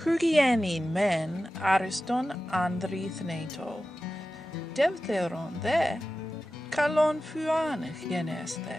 Hygieni men ariston andrithneto. Devteron de, kalon fuan geneste.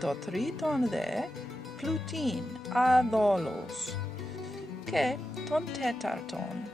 Dotriton de, plutin adolos. Ke ton tetarton,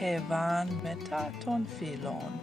hevan metaton filon.